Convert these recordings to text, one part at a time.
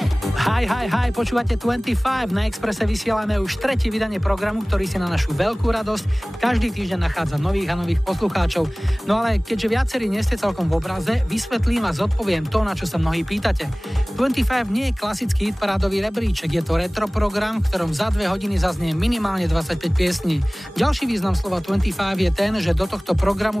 Hi, hi, hi, počúvate 25. Na Exprese vysielame už tretie vydanie programu, ktorý si na našu veľkú radosť každý týždeň nachádza nových a nových poslucháčov. No ale keďže viacerí nie ste celkom v obraze, vysvetlím a zodpoviem to, na čo sa mnohí pýtate. 25 nie je klasický parádový rebríček, je to retro program, v ktorom za dve hodiny zaznie minimálne 25 piesní. Ďalší význam slova 25 je ten, že do tohto programu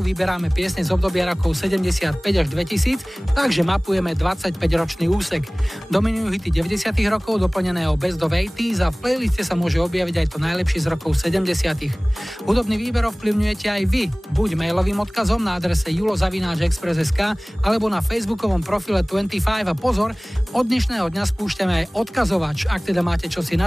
vyberáme piesne z obdobia rokov 75 až 2000, takže mapujeme 25-ročný úsek. Dominujú hity 90. rokov doplnené o Best of 80 a v playliste sa môže objaviť aj to najlepšie z rokov 70. Hudobný výber ovplyvňujete aj vy, buď mailovým odkazom na adrese julozavináčexpress.sk alebo na facebookovom profile 25 a pozor, od dnešného dňa spúšťame aj odkazovač. Ak teda máte čosi na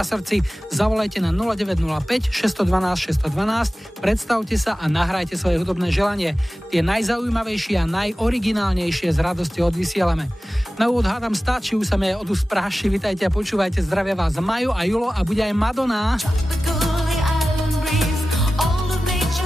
srdci, zavolajte na 0905 612 612, predstavte sa a nahrajte svoje hudobné želanie. Tie najzaujímavejšie a najoriginálnejšie z radosti odvysielame. Na úvod hádam stačí, už sa mi aj odus práši, vitajte a počúvajte, zdravia vás Majo a Julo a bude aj Madonna.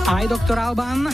Aj doktor Alban.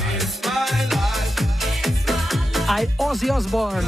Aj Ozzy Osbourne.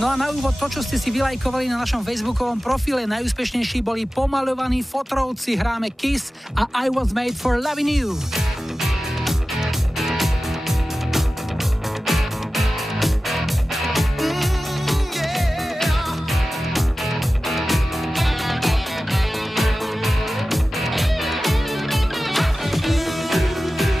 No a na úvod to, čo ste si vylajkovali na našom facebookovom profile, najúspešnejší boli pomalovaní fotrovci, hráme Kiss a I Was Made for Loving You.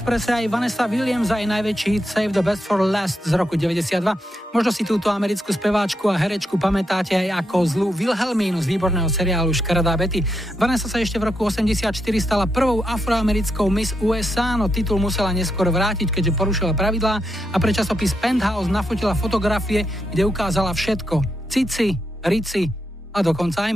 Expresse aj Vanessa Williams aj najväčší hit Save the Best for Last z roku 92. Možno si túto americkú speváčku a herečku pamätáte aj ako zlú Wilhelmínu z výborného seriálu Škaredá Betty. Vanessa sa ešte v roku 84 stala prvou afroamerickou Miss USA, no titul musela neskôr vrátiť, keďže porušila pravidlá a pre časopis Penthouse nafotila fotografie, kde ukázala všetko. Cici, rici a dokonca aj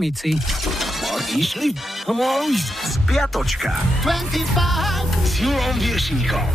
mici. Išli? Spiatočka. 25 s Julom Viršíkom.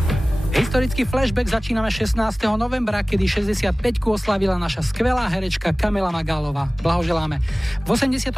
Historický flashback začíname 16. novembra, kedy 65 oslavila naša skvelá herečka Kamila Magálova. Blahoželáme. V 85.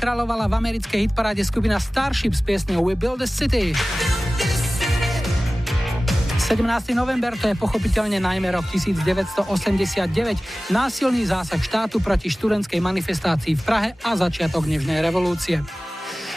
kráľovala v americkej hitparáde skupina Starship s piesňou We Build a City. 17. november to je pochopiteľne najmä rok 1989, násilný zásah štátu proti študentskej manifestácii v Prahe a začiatok dnešnej revolúcie.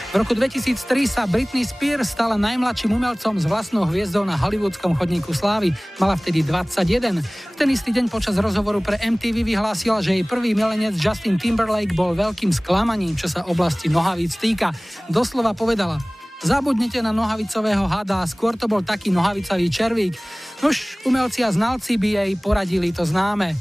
V roku 2003 sa Britney Spears stala najmladším umelcom s vlastnou hviezdou na hollywoodskom chodníku slávy. Mala vtedy 21. V ten istý deň počas rozhovoru pre MTV vyhlásila, že jej prvý milenec Justin Timberlake bol veľkým sklamaním, čo sa oblasti nohavíc týka. Doslova povedala, Zabudnite na nohavicového hada, skôr to bol taký nohavicový červík. Nož, umelci a znalci by jej poradili to známe.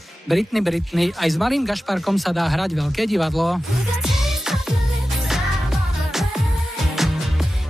Britney, Britney, aj s malým Gašparkom sa dá hrať veľké divadlo.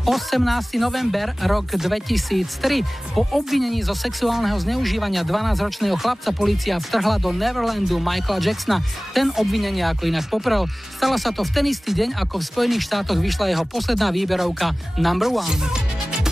18. november, rok 2003. Po obvinení zo sexuálneho zneužívania 12-ročného chlapca policia vtrhla do Neverlandu Michaela Jacksona. Ten obvinenie ako inak poprel. Stalo sa to v ten istý deň, ako v Spojených štátoch vyšla jeho posledná výberovka Number One.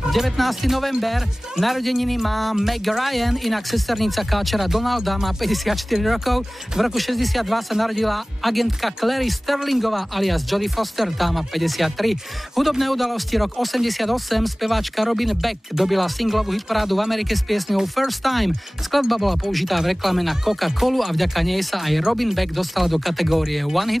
19. november, narodeniny má Meg Ryan, inak sesternica káčera Donalda, má 54 rokov. V roku 62 sa narodila agentka Clary Sterlingová alias Jodie Foster, tá má 53. Hudobné udalosti rok 88, speváčka Robin Beck dobila singlovú hitparádu v Amerike s piesňou First Time. Skladba bola použitá v reklame na Coca-Colu a vďaka nej sa aj Robin Beck dostala do kategórie One Hit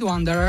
Wonder.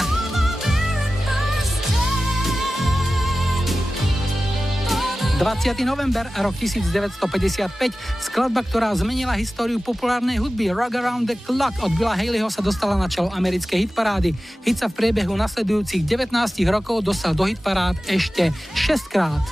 20. november rok 1955, skladba, ktorá zmenila históriu populárnej hudby Rock Around the Clock od Billa Haleyho sa dostala na čelo americkej hitparády. Hit sa v priebehu nasledujúcich 19 rokov dostal do hitparád ešte 6 krát.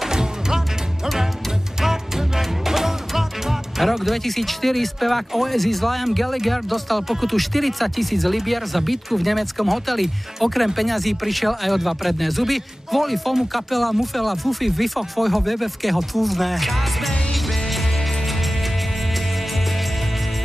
Rok 2004 spevák Oasis Liam Gallagher dostal pokutu 40 tisíc libier za bytku v nemeckom hoteli. Okrem peňazí prišiel aj o dva predné zuby, kvôli fomu kapela Mufela Fufi vyfok svojho webevského túzne.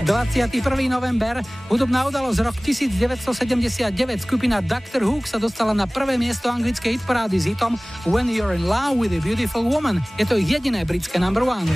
21. november, hudobná udalosť rok 1979, skupina Dr. Hook sa dostala na prvé miesto anglickej hitparády s hitom When You're in Love with a Beautiful Woman. Je to ich jediné britské number one.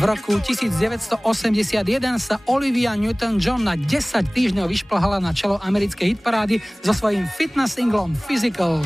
V roku 1981 sa Olivia Newton-John na 10 týždňov vyšplhala na čelo americkej hitparády so svojím fitness singlom Physical.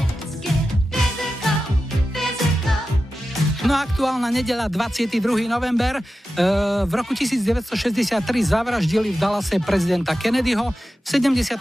No aktuálna nedela 22. november. E, v roku 1963 zavraždili v Dallase prezidenta Kennedyho. V 77.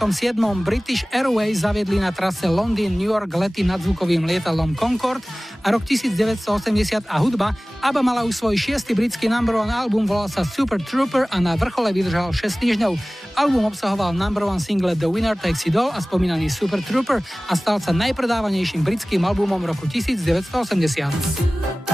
British Airways zaviedli na trase Londýn, New York lety nadzvukovým lietadlom Concorde a rok 1980 a hudba. ABBA mala už svoj šiestý britský number one album, volal sa Super Trooper a na vrchole vydržal 6 týždňov. Album obsahoval number one single The Winner Takes It All a spomínaný Super Trooper a stal sa najpredávanejším britským albumom roku 1980.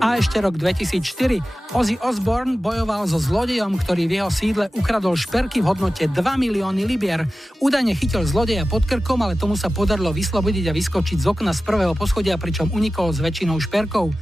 A ešte rok 2004. Ozzy Osbourne bojoval so zlodejom, ktorý v jeho sídle ukradol šperky v hodnote 2 milióny libier. Údajne chytil zlodeja pod krkom, ale tomu sa podarilo vyslobodiť a vyskočiť z okna z prvého poschodia, pričom unikol s väčšinou šperkov.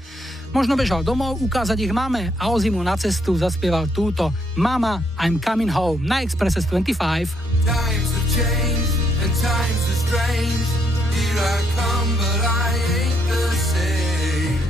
Možno bežal domov, ukázať ich máme a Ozzy mu na cestu zaspieval túto Mama, I'm coming home na Expresses 25. Times have changed and times are strange. I come, but I ain't the same.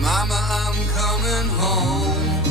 Mama, I'm coming home.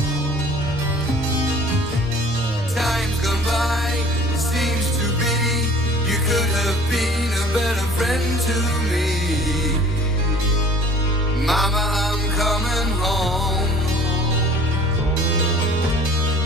Time's gone by, it seems to be you could have been a better friend to me. Mama, I'm coming home.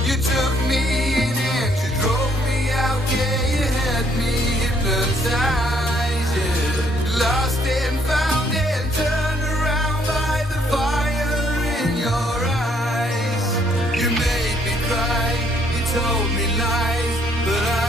You took me in and you drove me out, yeah, you had me hypnotized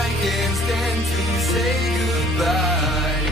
I can't stand to say goodbye.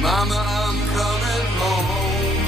Mama, I'm coming home.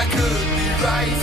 I could be right,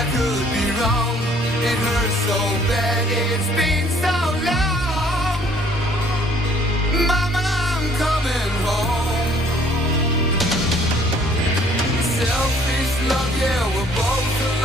I could be wrong. It hurts so bad, it's been so long. Mama, Selfish love, yeah, we're both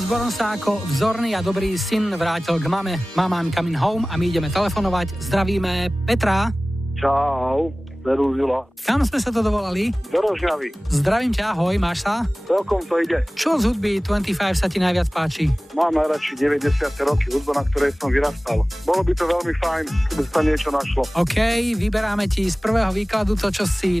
Osborne sa ako vzorný a dobrý syn vrátil k mame. Mama, I'm coming home a my ideme telefonovať. Zdravíme Petra. Čau. Zerúzilo. Kam sme sa to dovolali? Do Rožňavy. Zdravím ťa, ahoj, máš sa? Celkom to ide. Čo z hudby 25 sa ti najviac páči? Mám najradšej 90. roky, hudba, na ktorej som vyrastal. Bolo by to veľmi fajn, keby sa niečo našlo. OK, vyberáme ti z prvého výkladu to, čo si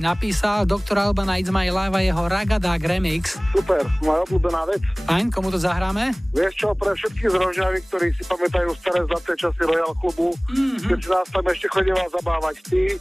napísal. Doktor Alban It's My Life a jeho Ragadag remix. Super, moja obľúbená vec. Fajn, komu to zahráme? Vieš čo, pre všetkých z Rožňavy, ktorí si pamätajú staré zlaté časy Royal klubu, mm-hmm. keď si nás tam ešte chodila zabávať ty,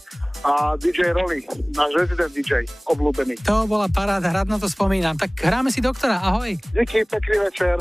a DJ Rolly, náš rezident DJ, obľúbený. To bola paráda, rád na to spomínam. Tak hráme si doktora, ahoj. Díky, pekný večer.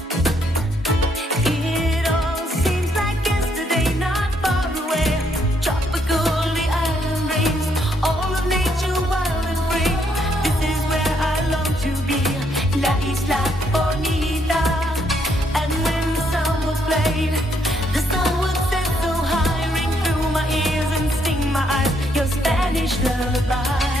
lullaby.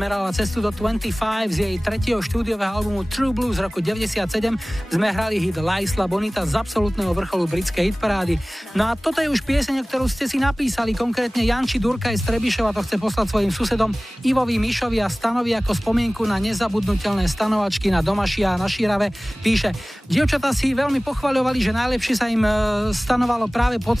zmerala cestu do 25 z jej tretieho štúdiového albumu True Blue z roku 97 sme hrali hit Laisla Bonita z absolútneho vrcholu britskej hitparády. No a toto je už pieseň, ktorú ste si napísali, konkrétne Janči Durka je Trebišova to chce poslať svojim susedom Ivovi Mišovi a Stanovi ako spomienku na nezabudnutelné stanovačky na Domašia a na Šírave. Píše, dievčatá si veľmi pochvaľovali, že najlepšie sa im e, stanovalo práve pod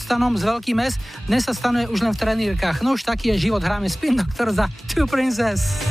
stanom z veľkým mes, dnes sa stanuje už len v trenírkach. No už taký je život, hráme spin doktor za Two Princess.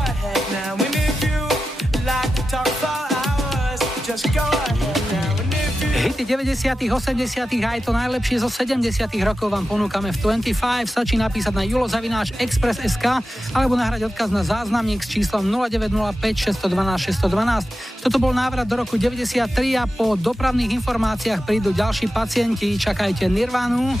80 a aj to najlepšie zo 70 rokov vám ponúkame v 25. Stačí napísať na julozavináč express.sk alebo nahrať odkaz na záznamník s číslom 0905 612 612. Toto bol návrat do roku 93 a po dopravných informáciách prídu ďalší pacienti. Čakajte Nirvanu.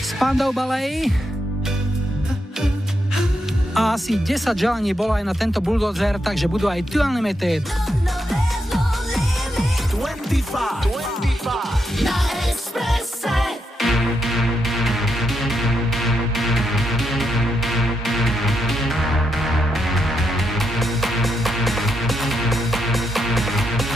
Spandau Ballet. A asi 10 želaní bolo aj na tento buldozer, takže budú aj tu Unlimited.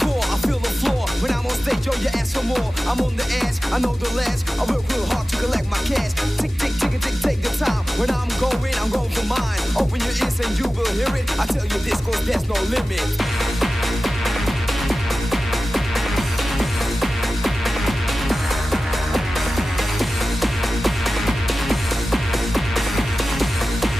core, I feel the floor. When I'm on stage, yo, you ask for more. I'm on the edge, I know the last. I work real hard to collect my cash. Tick, tick, tick, tick, take the time. When I'm going, I'm going for mine. Open your ears and you will hear it. I tell you this, cause there's no limit.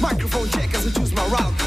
microphone check.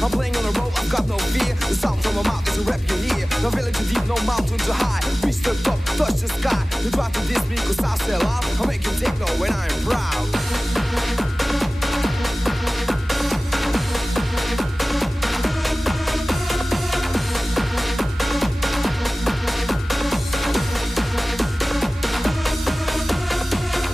I'm playing on a road, I've got no fear. The sound from my mouth is a rap you hear. No village too deep, no mountain too high. Reach the top, touch the sky. You try to diss me cause I sell out. I'm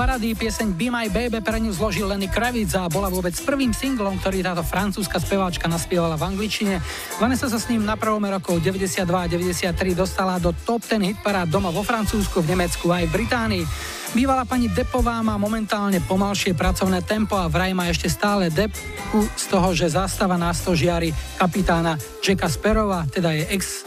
parady pieseň Be My Baby pre ňu zložil Lenny Kravitz a bola vôbec prvým singlom, ktorý táto francúzska speváčka naspievala v angličtine. Vanessa sa s ním na prvom rokov 92 a 93 dostala do top 10 hitparád doma vo Francúzsku, v Nemecku aj v Británii. Bývalá pani Depová má momentálne pomalšie pracovné tempo a vraj má ešte stále depku z toho, že zastava na stožiari kapitána Jacka Sperova, teda je ex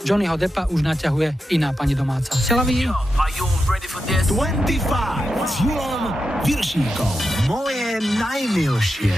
Johnnyho Deppa, už naťahuje iná pani domáca. Selaví. 25 s Julom Viršíkom. Moje najmilšie.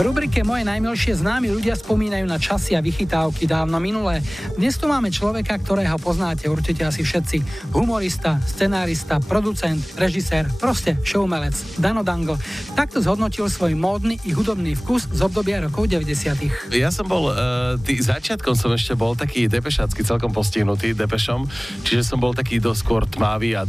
V rubrike Moje najmilšie známi ľudia spomínajú na časy a vychytávky dávno minulé. Dnes tu máme človeka, ktorého poznáte určite asi všetci. Humorista, scenárista, producent, režisér, proste showmelec, Dano Dango. Takto zhodnotil svoj módny i hudobný vkus z obdobia rokov 90. Ja som bol, uh, tý, začiatkom som ešte bol taký depešácky, celkom postihnutý depešom, čiže som bol taký doskôr tmavý a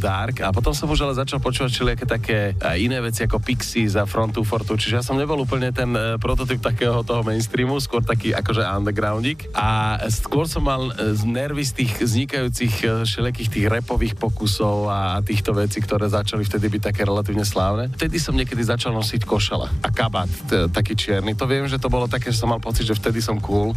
dark a potom som už ale začal počúvať všelijaké také uh, iné veci ako Pixies a Frontu Fortu, čiže ja som nebol úplne ten uh, prototyp takého toho mainstreamu, skôr taký akože undergroundík. A skôr som mal e, nervy z tých vznikajúcich e, všelijakých tých repových pokusov a týchto vecí, ktoré začali vtedy byť také relatívne slávne. Vtedy som niekedy začal nosiť košele a kabát, t- taký čierny. To viem, že to bolo také, že som mal pocit, že vtedy som cool.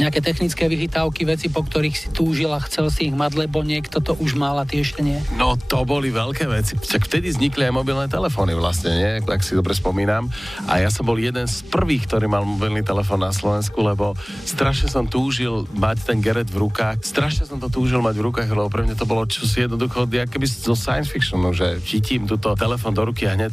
Nejaké technické vychytávky, veci, po ktorých si túžil a chcel si ich mať, lebo niekto to už mal a ty ešte nie? No to boli veľké veci. Však vtedy vznikli aj mobilné telefóny vlastne, nie? tak si dobre spomínam. A ja som bol jeden z prvých, ktorý mal mobilný telefón na Slovensku, lebo strašne som túžil mať ten Geret v rukách. Strašne som to túžil mať v rukách, lebo pre mňa to bolo čosi jednoducho, keby zo science fictionu, že chytím túto telefón do ruky a hneď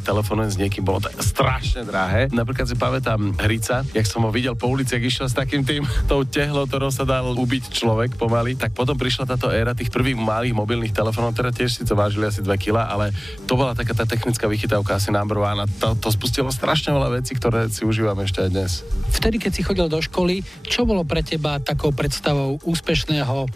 telefonujem s niekým. Bolo to strašne drahé. Napríklad si pamätám Hrica, jak som ho videl po ulici, ak išiel s takým tým, tou tehlou, ktorou sa dal ubiť človek pomaly, tak potom prišla táto éra tých prvých malých mobilných telefónov, ktoré tiež si to vážili asi 2 kg, ale to bola taká tá technická vychytávka asi number one a to, to spustilo strašne veľa vecí, ktoré si užívame ešte aj dnes. Vtedy, keď si chodil do školy, čo bolo pre teba takou predstavou úspešného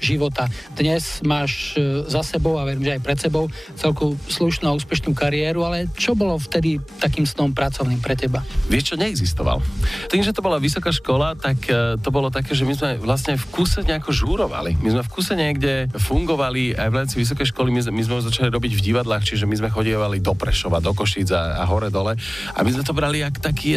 života? Dnes máš e, za sebou a verím, že aj pred sebou celku slušnú a úspešnú kariéru, ale čo bolo vtedy takým snom pracovným pre teba? Vieš čo, neexistoval. Tým, že to bola vysoká škola, tak e, to bolo také, že my sme vlastne v kuse nejako žúrovali. My sme v kuse niekde fungovali aj v rámci vysokej školy, my, my sme začali robiť v divadlách, čiže my sme chodievali do Prešova, do Košíc a, a hore dole. A my sme to brali jak taký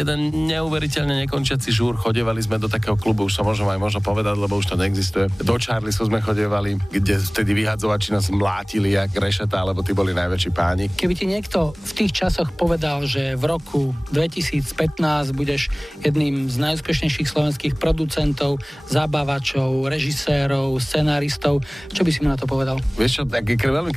jeden neuveriteľne nekončiaci žúr. Chodievali sme do takého klubu, už sa môžem aj možno povedať, lebo už to neexistuje. Do Charliesov sme chodievali, kde vtedy vyhadzovači nás mlátili jak rešeta, lebo tí boli najväčší páni. Keby ti niekto v tých časoch povedal, že v roku 2015 budeš jedným z najúspešnejších slovenských producentov, zabávačov, režisérov, scenáristov, čo by si mu na to povedal? Vieš čo, tak veľmi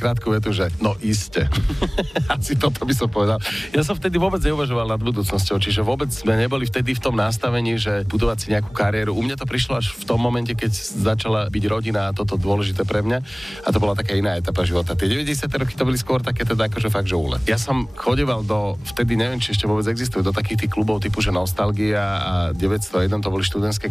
krátku vetu, že no iste. Asi toto by som povedal. Ja som vtedy vôbec neuvažoval nad budúcnosťou, čiže vôbec sme neboli vtedy v tom nastavení, že budovať si nejakú kariéru. U mňa to prišlo až v tom momente, keď začala byť rodina a toto dôležité pre mňa. A to bola taká iná etapa života. Tie 90. roky to boli skôr také teda akože fakt, že úle. Ja som chodeval do, vtedy neviem, či ešte vôbec existujú, do takých tých klubov typu, že Nostalgia a 901, to boli študentské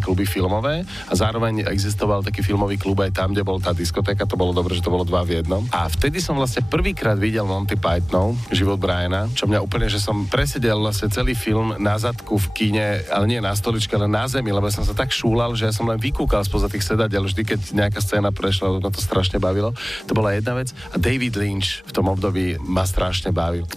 kluby filmové a zároveň existoval taký filmový klub aj tam, kde bol tá diskotéka, to bolo dobre, že to bolo dva v jednom. A vtedy som vlastne prvýkrát videl Monty Pythonov, život Briana, čo mňa úplne, že som presedel vlastne celý film na zadku v kine, ale nie na stoličke, ale na zemi, lebo som sa tak šúlal, že ja som len vykúkal spoza tých sedadiel, vždy keď nejaká scéna prešla, ma to strašne bavilo. To bola jedna vec. A David Lynch v tom období ma strašne bavil. K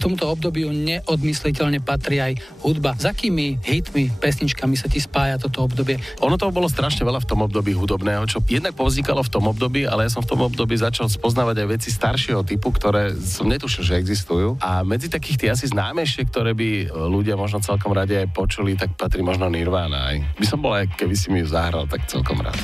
tomuto obdobiu neodmysliteľne patrí aj hudba. Za akými hitmi, pesničkami sa ti spája toto obdobie? Ono toho bolo strašne veľa v tom období hudobného, čo jednak povznikalo v tom období, ale ja som v tom období začal spoznávať aj veci staršieho typu, ktoré som netušil, že existujú. A medzi takých tie asi známejšie, ktoré by ľudia možno celkom radi aj počuli, tak patrí možno Nirvana aj. By som bol aj, keby si mi ju zahral, tak celkom rád.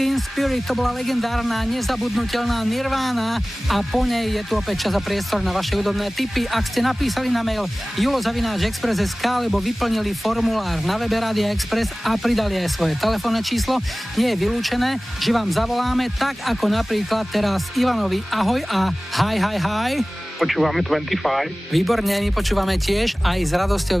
Teen Spirit, to bola legendárna, nezabudnutelná Nirvana a po nej je tu opäť čas a priestor na vaše údobné tipy. Ak ste napísali na mail julozavináčexpress.sk alebo vyplnili formulár na webe Radia Express a pridali aj svoje telefónne číslo, nie je vylúčené, že vám zavoláme tak ako napríklad teraz Ivanovi Ahoj a hi, hi, hi. Počúvame 25. Výborne, my počúvame tiež, aj s radosťou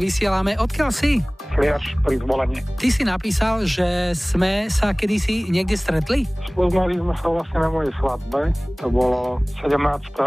vysielame. Odkiaľ si? Fliač pri zvolení. Ty si napísal, že sme sa kedysi niekde stretli? Spoznali sme sa vlastne na mojej svadbe. To bolo 17.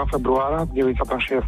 februára v 96.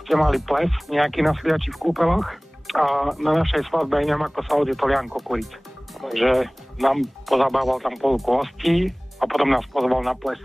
Ste mali ples nejaký na Fliači v kúpeloch a na našej svadbe neviem, ako sa odjetol Jan Kokuric. Takže nám pozabával tam polku hostí a potom nás pozval na ples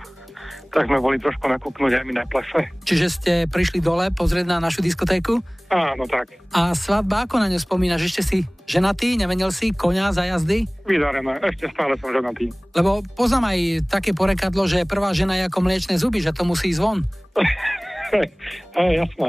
tak sme boli trošku nakúpnúť aj my na plese. Čiže ste prišli dole pozrieť na našu diskotéku? Áno, tak. A svadba, ako na ňu spomínaš? Ešte si ženatý? Nemenil si konia za jazdy? Vydarené, ešte stále som ženatý. Lebo poznám aj také porekadlo, že prvá žena je ako mliečne zuby, že to musí ísť von. Aj, jasné,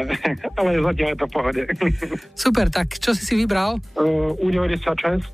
ale zatiaľ je to v pohode. Super, tak čo si si vybral? Uh, U96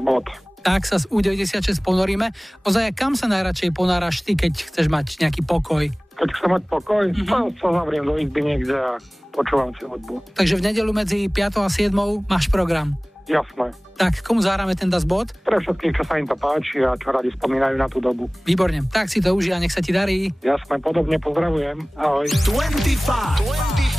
mod tak sa z U96 ponoríme. Ozaj, kam sa najradšej ponáraš ty, keď chceš mať nejaký pokoj? Keď chcem mať pokoj, mm-hmm. to sa zavriem do izby niekde a počúvam si hudbu. Takže v nedelu medzi 5 a 7 máš program? Jasné. Tak, komu zahráme ten Das Bot? Pre všetkých, čo sa im to páči a čo radi spomínajú na tú dobu. Výborne, tak si to užij a nech sa ti darí. Jasné, podobne pozdravujem. Ahoj. 25. 25.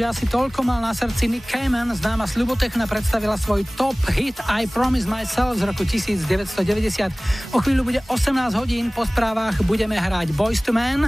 Takže asi toľko mal na srdci Nick Cayman, známa Slubotechna predstavila svoj top hit I Promise Myself z roku 1990. O chvíľu bude 18 hodín, po správach budeme hrať Boys to Man.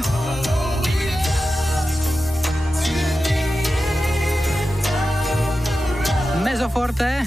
Mezoforte.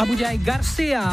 A bude aj Garcia.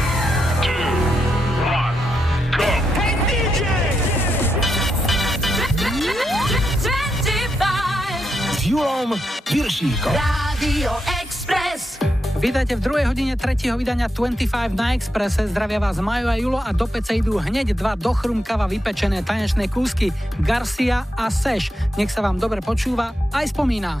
Piršíkom. Radio Express. Vítajte v druhej hodine tretieho vydania 25 na Expresse. Zdravia vás Majo a Julo a do pece idú hneď dva dochrumkava vypečené tanečné kúsky Garcia a Seš. Nech sa vám dobre počúva aj spomína.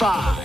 25.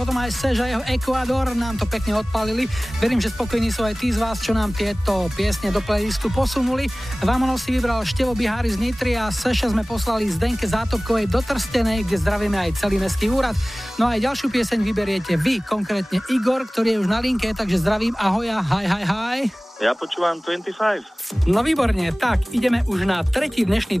vamonos a Sež jeho Ecuador nám to pekne odpalili. Verím, že spokojní sú aj tí z vás, čo nám tieto piesne do playlistu posunuli. Vamonos si vybral Števo Bihári z Nitry a Seša sme poslali Zdenke Zátopkovej do Trstenej, kde zdravíme aj celý mestský úrad. No a aj ďalšiu pieseň vyberiete vy, konkrétne Igor, ktorý je už na linke, takže zdravím, ahoja, hi, hi, hi. Ja počúvam 25. No výborne, tak ideme už na tretí dnešný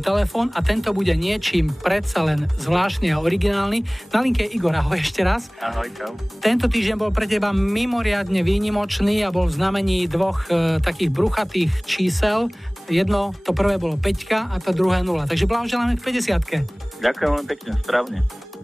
telefón a tento bude niečím predsa len zvláštny a originálny. Na linke je Igor, ahoj ešte raz. Čau. Tento týždeň bol pre teba mimoriadne výnimočný a bol v znamení dvoch e, takých bruchatých čísel. Jedno, to prvé bolo 5 a to druhé 0. Takže blahoželáme k 50 Ďakujem veľmi pekne, správne.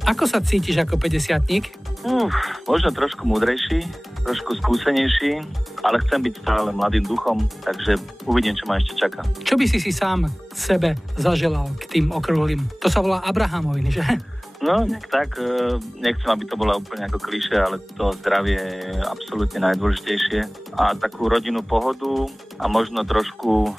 Ako sa cítiš ako 50 Uf, možno trošku múdrejší, trošku skúsenejší, ale chcem byť stále mladým duchom, takže uvidím, čo ma ešte čaká. Čo by si si sám sebe zaželal k tým okrúhlym? To sa volá Abrahamovin, že? No, nejak tak, e, nechcem, aby to bola úplne ako kliše, ale to zdravie je absolútne najdôležitejšie. A takú rodinnú pohodu a možno trošku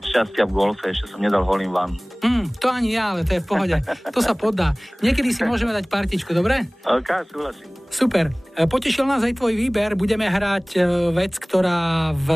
šťastia v golfe, ešte som nedal holím vám. Hm, to ani ja, ale to je v pohode. To sa podá. Niekedy si môžeme dať partičku, dobre? OK, súhlasím. Super. E, Potešil nás aj tvoj výber. Budeme hrať e, vec, ktorá v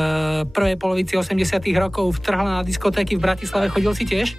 prvej polovici 80 rokov vtrhla na diskotéky v Bratislave. Chodil si tiež?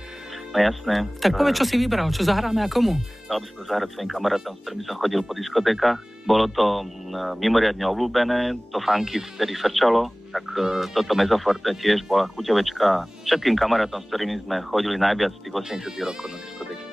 No jasné. Tak povedz, čo si vybral, čo zahráme a komu? Dal by som zahrať svojim kamarátom, s ktorými som chodil po diskotékach. Bolo to mm, mimoriadne obľúbené, to funky vtedy frčalo, tak e, toto mezoforte tiež bola chuťovečka. Všetkým kamarátom, s ktorými sme chodili najviac z tých 80 rokov na diskotéky.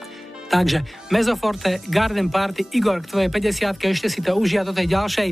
Takže Mezoforte, Garden Party, Igor, k tvojej 50 ešte si to užia do tej ďalšej.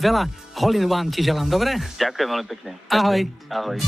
Veľa hole one ti želám, dobre? Ďakujem veľmi pekne. Ahoj. Ahoj.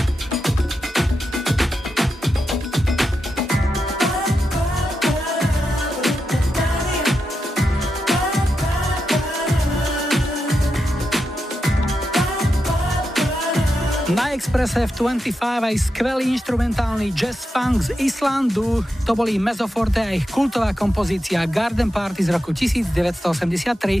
Expresse v 25 aj skvelý instrumentálny jazz funk z Islandu. To boli Mezoforte a ich kultová kompozícia Garden Party z roku 1983.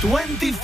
25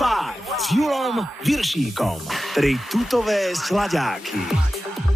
s Julom Viršíkom. Tri tutové sladáky.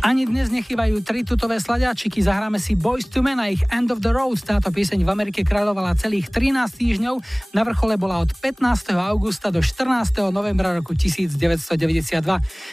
Ani dnes nechýbajú tri tutové sladiačiky, zahráme si Boys to Men a ich End of the Road. Táto pieseň v Amerike kráľovala celých 13 týždňov, na vrchole bola od 15. augusta do 14. novembra roku 1992.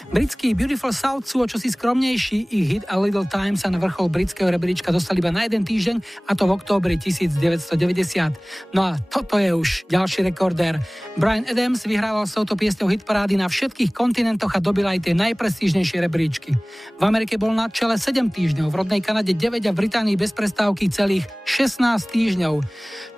Britský Beautiful South sú o čosi skromnejší, ich hit A Little Time sa na vrchol britského rebríčka dostali iba na jeden týždeň a to v októbri 1990. No a toto je už ďalší rekordér. Brian Adams vyhrával s touto piesňou hitparády na všetkých kontinentoch a dobil aj tie najprestížnejšie rebríčky. V Amerike bol na čele 7 týždňov, v rodnej Kanade 9 a v Británii bez prestávky celých 16 týždňov.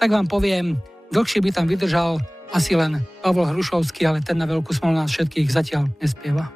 Tak vám poviem, dlhšie by tam vydržal asi len Pavol Hrušovský, ale ten na veľkú smolu nás všetkých zatiaľ nespieva.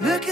Look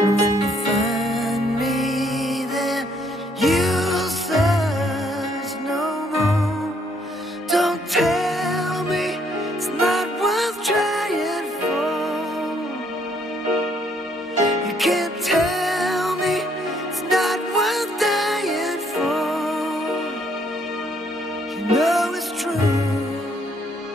I do.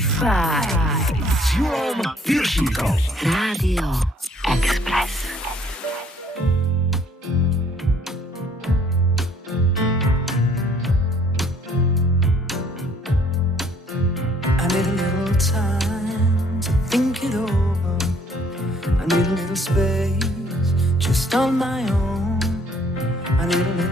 25. S Julom Piršíkom. Rádio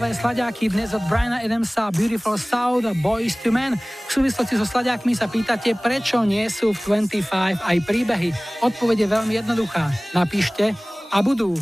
Tri tutové slaďáky dnes od Briana Adamsa Beautiful South Boys to Men. V súvislosti so slaďákmi sa pýtate, prečo nie sú v 25 aj príbehy. Odpovede je veľmi jednoduchá. Napíšte a budú.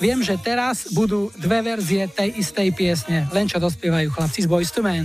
Viem, že teraz budú dve verzie tej istej piesne, len čo dospievajú chlapci z Boys to Men.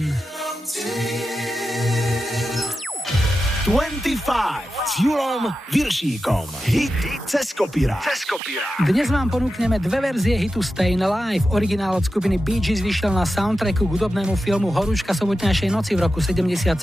25 s Julom Viršíkom. Hit cez kopírák. Cez kopírák. Dnes vám ponúkneme dve verzie hitu Stayin' Alive. Originál od skupiny Bee Gees vyšiel na soundtracku k hudobnému filmu Horúčka sobotnejšej noci v roku 77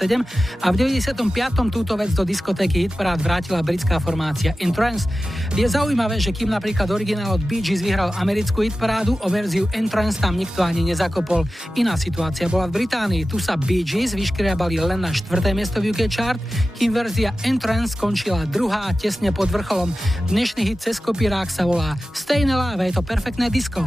a v 95. túto vec do diskotéky Hitparát vrátila britská formácia Entrance. Je zaujímavé, že kým napríklad originál od Bee Gees vyhral americkú hitparádu, o verziu Entrance tam nikto ani nezakopol. Iná situácia bola v Británii. Tu sa Bee Gees vyškriabali len na štvrté miesto v UK chart, kým verzia Entrance skončila druhá tesne pod vrcholom. Dnešný hit cez kopírák sa volá Stayin' Alive, je to perfektné disco.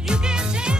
Hit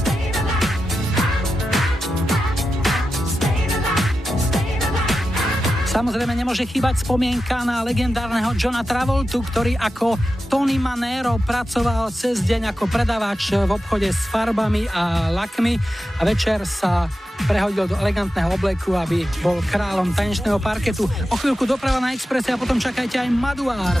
chýbať spomienka na legendárneho Johna Travoltu, ktorý ako Tony Manero pracoval cez deň ako predávač v obchode s farbami a lakmi a večer sa prehodil do elegantného obleku, aby bol kráľom tanečného parketu. O chvíľku doprava na Expresse a potom čakajte aj Maduár.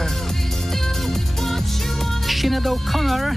Sinead O'Connor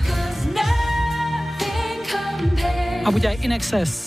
a bude aj In Excess.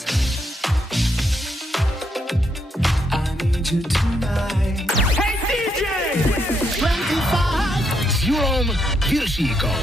Viršíkom.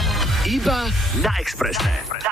Iba. Na Expresse.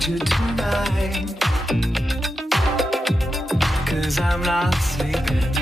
need you tonight. Cause I'm not sleeping.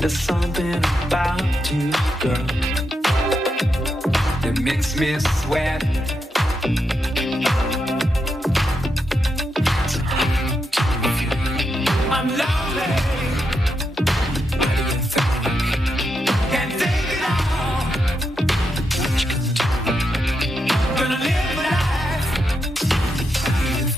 There's something about you, girl, that makes me sweat.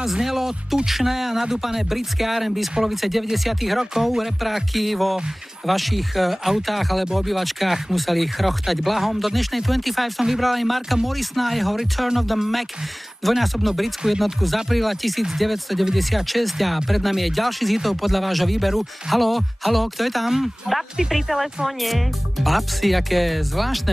A znelo tučné a nadúpané britské R&B z polovice 90 rokov. Repráky vo vašich e, autách alebo obývačkách museli chrochtať blahom. Do dnešnej 25 som vybral aj Marka Morrisona a jeho Return of the Mac, dvojnásobnú britskú jednotku z apríla 1996 a pred nami je ďalší z hitov podľa vášho výberu. Halo, halo, kto je tam? Babsi pri telefóne. Babsi, aké zvláštne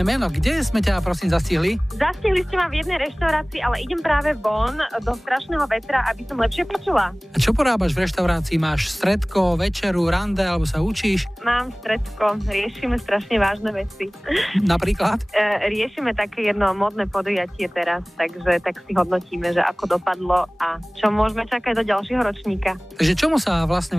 meno. Kde sme ťa prosím zastihli? Zastihli ste ma v jednej reštaurácii, ale idem práve von do strašného vetra, aby som lepšie počula. A čo porábaš v reštaurácii? Máš stredko, večeru, rande alebo sa učíš? Mám stredko, riešime strašne vážne veci. Napríklad? E, riešime také jedno modné podujatie teraz, takže tak si hodnotíme, že ako dopadlo a čo môžeme čakať do ďalšieho ročníka. Takže čomu sa vlastne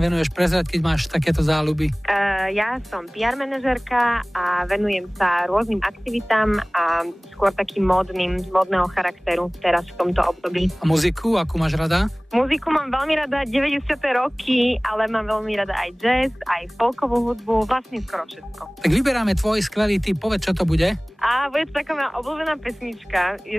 venuješ prezrať, keď máš takéto záľuby? E, ja som PR manažerka a venujem sa rôznym aktivitám a skôr takým modným, modného charakteru teraz v tomto období. A muziku, akú máš rada? Muziku mám veľmi rada 90. roky, ale mám veľmi rada aj jazz, aj folkovú hudbu, vlastne skoro všetko. Tak vyberáme tvoj skvelý typ, povedz, čo to bude. A bude to taká moja obľúbená pesnička, je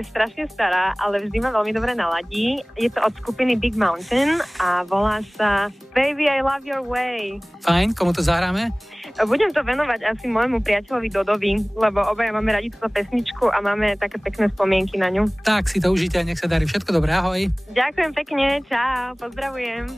strašne stará, ale vždy ma veľmi dobre naladí. Je to od skupiny Big Mountain a volá sa Baby I Love Your Way. Fajn, komu to zahráme? Budem to venovať asi môjmu priateľovi Dodovi, lebo obaja máme radi túto pesničku a máme také pekné spomienky na ňu. Tak si to užite a nech sa darí všetko dobré, ahoj. Ďakujem pekne, čau, pozdravujem.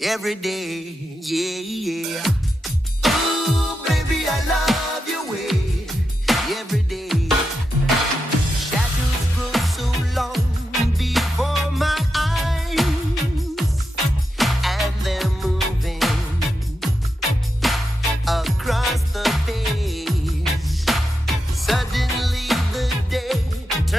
Every day. Yeah, yeah. Ooh, baby, I love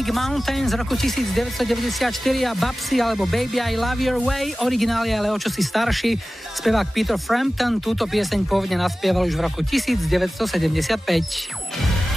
Big Mountain z roku 1994 a Babsy alebo Baby I Love Your Way, originál je ale o čosi starší. Spevák Peter Frampton túto pieseň pôvodne naspieval už v roku 1975. 25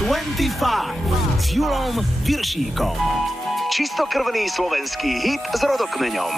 s Julom Viršíkom. Čistokrvný slovenský hit s rodokmeňom.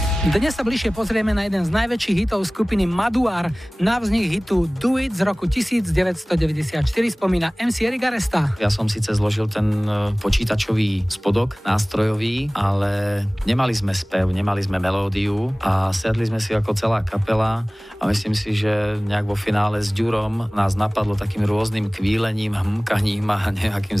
Dnes sa bližšie pozrieme na jeden z najväčších hitov skupiny Maduar. Na vznik hitu Do It z roku 1994 spomína MC Eric Aresta. Ja som síce zložil ten e, počítačový spodok, nástrojový, ale nemali sme spev, nemali sme melódiu a sedli sme si ako celá kapela a myslím si, že nejak vo finále s Ďurom nás napadlo takým rôznym kvílením, hmkaním a nejakým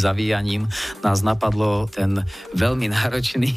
zavíjaním nás napadlo ten veľmi náročný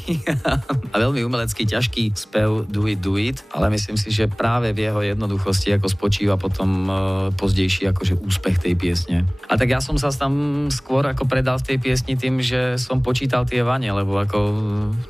a veľmi umelecký ťažký spev Do It, Do It, ale myslím si, že práve v jeho jednoduchosti ako spočíva potom e, pozdejší akože úspech tej piesne. A tak ja som sa tam skôr ako predal v tej piesni tým, že som počítal tie vane, lebo ako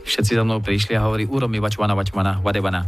všetci za mnou prišli a hovorí urob mi vačvana, vačvana, vadevana.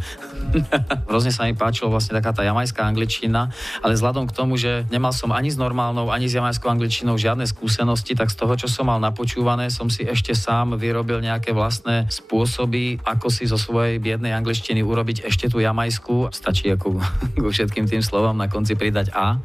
Hrozne sa mi páčilo vlastne taká tá jamajská angličtina, ale vzhľadom k tomu, že nemal som ani s normálnou, ani s jamajskou angličtinou žiadne skúsenosti, tak z toho, čo som mal napočúvané, som si ešte sám vyrobil nejaké vlastné spôsoby, ako si zo svojej biednej angličtiny urobiť ešte tú jamajskú. Stačí ako ku všetkým tým slovom na konci pridať A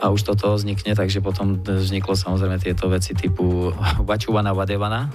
a už toto vznikne, takže potom vzniklo samozrejme tieto veci typu vačuvana, vadevana.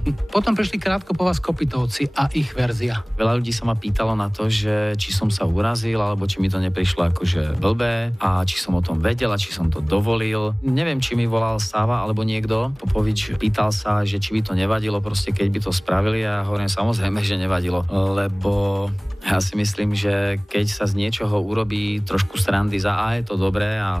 Potom prišli krátko po vás Kopitovci a ich verzia. Veľa ľudí sa ma pýtalo na to, že či som sa urazil, alebo či mi to neprišlo akože blbé a či som o tom vedel a či som to dovolil. Neviem, či mi volal Sava alebo niekto. Popovič pýtal sa, že či by to nevadilo, proste keď by to spravili a hovorím samozrejme, že nevadilo, lebo ja si myslím, že keď sa z niečoho urobí trošku srandy za A, je to dobré a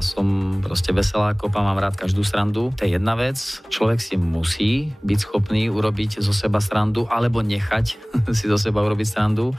som proste veselá kopa, mám rád každú srandu. To je jedna vec. Človek si musí byť schopný urobiť zo seba srandu alebo nechať si zo seba urobiť srandu.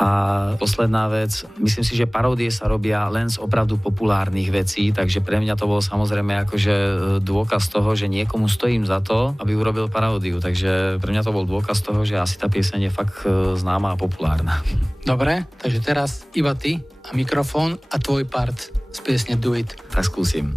A posledná vec, myslím si, že paródie sa robia len z opravdu populárnych vecí, takže pre mňa to bol samozrejme akože dôkaz toho, že niekomu stojím za to, aby urobil paródiu. Takže pre mňa to bol dôkaz toho, že asi tá pieseň je fakt e, známa a populárna. Dobre, takže teraz iba ty a mikrofón a tvoj part z piesne Do It. Tak skúsim.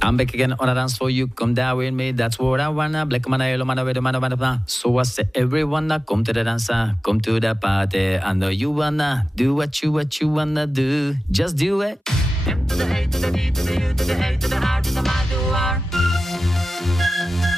I'm back again on a dance for you. Come down with me. That's what I wanna. Black man, yellow man, red man, man, man. So I say, everyone, come to the dance, come to the party. I know you wanna do what you what you wanna do. Just do it. M to the A to the D to the U to the A to the R to the Maduar. Somebody tell me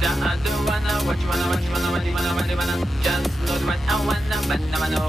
the other what I wanna, now Now now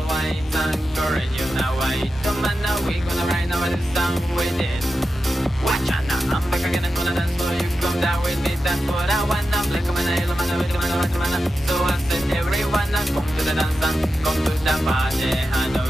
dance for you Come down with me, that's what I wanna Black man, yellow man, red man, So I said everyone, come to the dance come to the party I know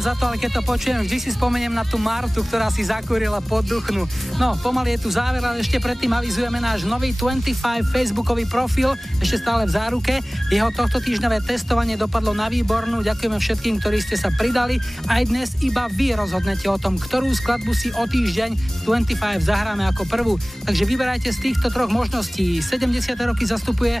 keď to počujem, vždy si spomeniem na tú Martu, ktorá si zakúrila pod duchnu. No, pomaly je tu záver, ale ešte predtým avizujeme náš nový 25 facebookový profil, ešte stále v záruke. Jeho tohto týždňové testovanie dopadlo na výbornú. Ďakujeme všetkým, ktorí ste sa pridali. Aj dnes iba vy rozhodnete o tom, ktorú skladbu si o týždeň 25 zahráme ako prvú. Takže vyberajte z týchto troch možností. 70. roky zastupuje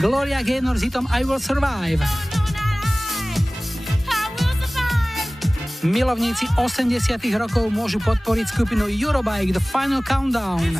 Gloria Gaynor s hitom I Will Survive. Milovníci 80 rokov môžu podporiť skupinu Eurobike The Final Countdown.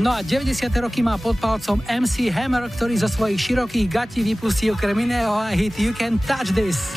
No a 90. roky má pod palcom MC Hammer, ktorý zo svojich širokých gatí vypustí okrem iného aj hit You Can Touch This.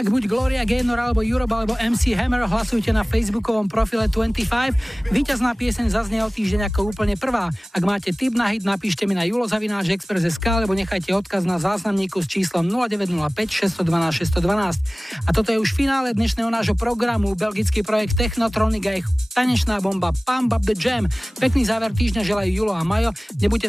Tak buď Gloria Gaynor alebo Europe alebo MC Hammer hlasujte na facebookovom profile 25. Výťazná pieseň zaznie o týždeň ako úplne prvá. Ak máte tip na hit, napíšte mi na julozavináčexpress.sk alebo nechajte odkaz na záznamníku s číslom 0905 612 612. A toto je už finále dnešného nášho programu. Belgický projekt Technotronic a ich tanečná bomba Pump Up The Jam. Pekný záver týždňa želajú Julo a Majo. Nebuďte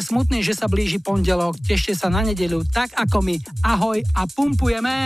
smutní, že sa blíži pondelok. Tešte sa na nedeľu tak ako my. Ahoj a pumpujeme!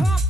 Pump